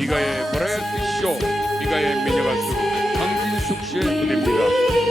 이가의 버라이어티 쇼 이가의 미녀 가수 강진숙 씨의 무대입니다.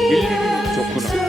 일일이 좋구나.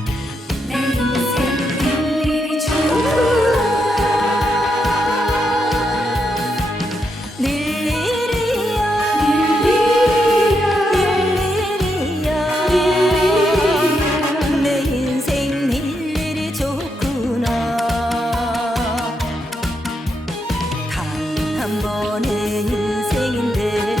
한 번의 인생인데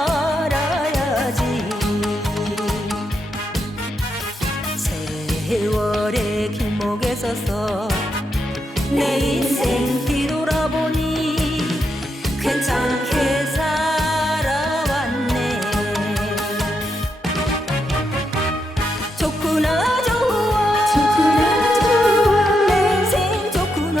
좋구나 좋아 좋구나 좋아 내 인생 좋구나.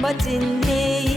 멋진 내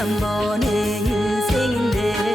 한 번의 인생인데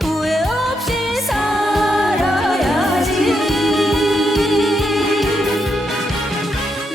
후회 없이 살아야지.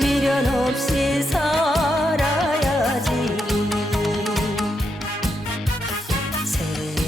미련 없이 살아야지.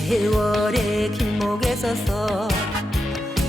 세월의 길목에 서서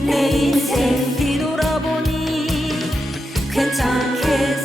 내 인생 뒤돌아보니 괜찮게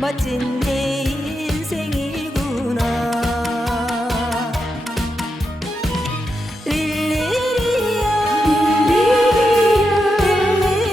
멋진 내 인생이구나. 릴리리야.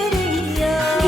릴리리야.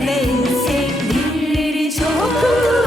내 인생 릴리리 좋구나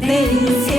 내 인생